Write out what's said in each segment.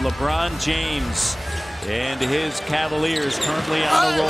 LeBron James and his Cavaliers currently on a roll.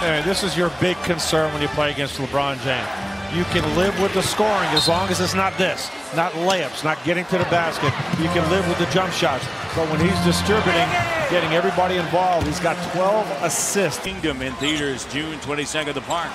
Hey, this is your big concern when you play against LeBron James. You can live with the scoring as long as it's not this, not layups, not getting to the basket. You can live with the jump shots. But when he's distributing, getting everybody involved, he's got 12 assists. Kingdom in theaters June 22nd. The park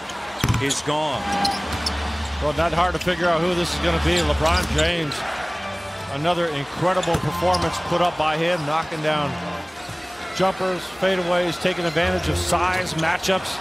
is gone. Well, not hard to figure out who this is going to be. LeBron James, another incredible performance put up by him, knocking down jumpers, fadeaways, taking advantage of size, matchups.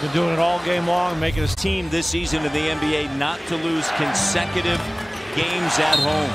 Been doing it all game long, making his team this season in the NBA not to lose consecutive games at home.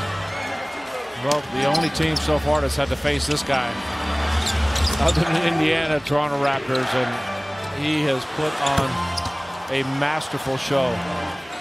Well, the only team so far that's had to face this guy, other than Indiana, Toronto Raptors, and he has put on a masterful show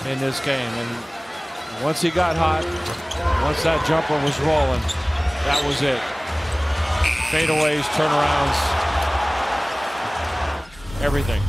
in this game. And once he got hot, once that jumper was rolling, that was it. Fadeaways, turnarounds, everything.